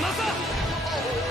さ